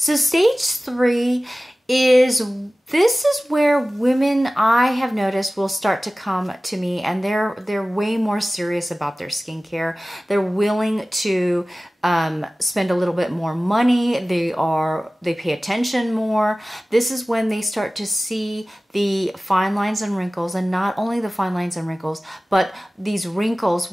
So stage three is this is where women I have noticed will start to come to me and they're they're way more serious about their skincare. They're willing to um, spend a little bit more money. They are they pay attention more. This is when they start to see the fine lines and wrinkles, and not only the fine lines and wrinkles, but these wrinkles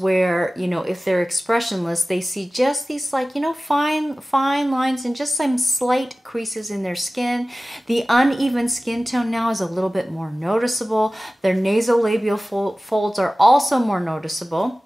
where you know if they're expressionless, they see just these like you know fine fine lines and just some slight creases in their skin. The uneven skin tone now is a little bit more noticeable. Their nasolabial folds are also more noticeable.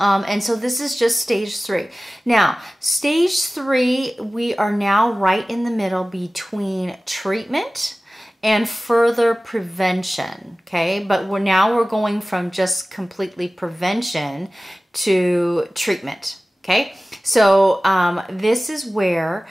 Um, and so this is just stage three. Now, stage three, we are now right in the middle between treatment and further prevention, okay? But we're now we're going from just completely prevention to treatment, okay? So um, this is where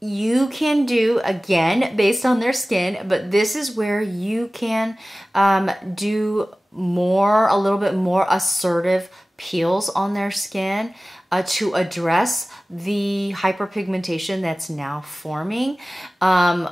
you can do again based on their skin, but this is where you can um, do more, a little bit more assertive peels on their skin uh, to address the hyperpigmentation that's now forming. Um,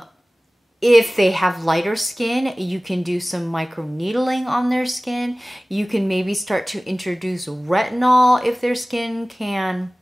if they have lighter skin, you can do some microneedling on their skin. You can maybe start to introduce retinol if their skin can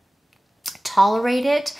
tolerate it.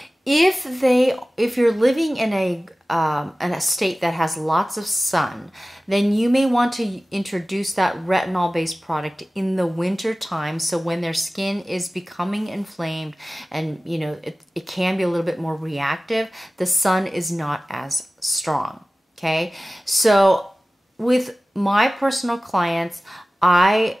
If they if you're living in a um, in a state that has lots of sun, then you may want to introduce that retinol based product in the winter time. So when their skin is becoming inflamed and you know it, it can be a little bit more reactive, the sun is not as strong. Okay. So with my personal clients, I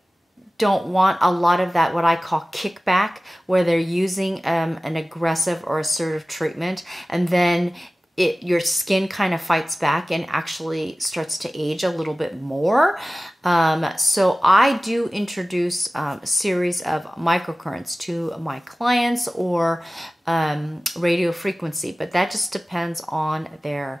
don't want a lot of that what I call kickback where they're using um, an aggressive or assertive treatment and then it your skin kind of fights back and actually starts to age a little bit more. Um, so I do introduce um, a series of microcurrents to my clients or um, radio frequency, but that just depends on their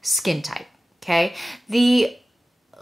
skin type. Okay, the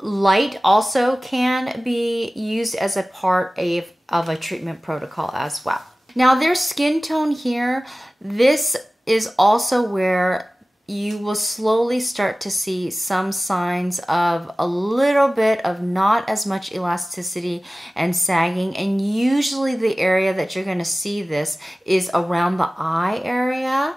light also can be used as a part of, of a treatment protocol as well. Now, their skin tone here, this is also where you will slowly start to see some signs of a little bit of not as much elasticity and sagging. And usually the area that you're going to see this is around the eye area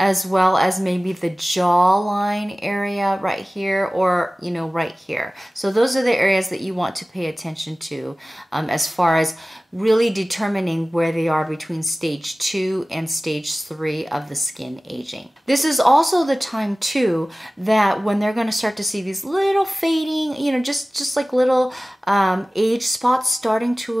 as well as maybe the jawline area right here or, you know, right here. So those are the areas that you want to pay attention to um, as far as really determining where they are between stage two and stage three of the skin aging. This is also the time too that when they're going to start to see these little fading, you know, just just like little um, age spots starting to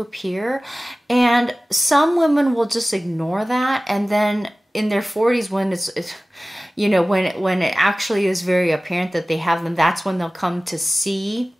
appear, and some women will just ignore that, and then in their 40s when it's, it's you know when it, when it actually is very apparent that they have them that's when they'll come to see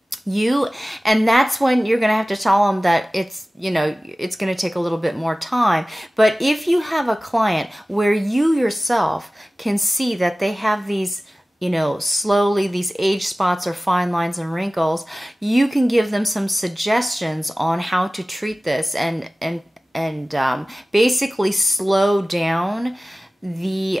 you and that's when you're going to have to tell them that it's you know it's going to take a little bit more time. But if you have a client where you yourself can see that they have these you know slowly these age spots or fine lines and wrinkles you can give them some suggestions on how to treat this and and and um, basically slow down the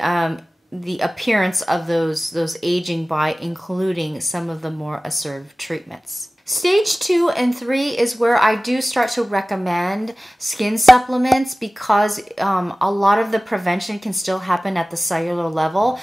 um, the appearance of those those aging by including some of the more assertive treatments. Stage two and three is where I do start to recommend skin supplements because um, a lot of the prevention can still happen at the cellular level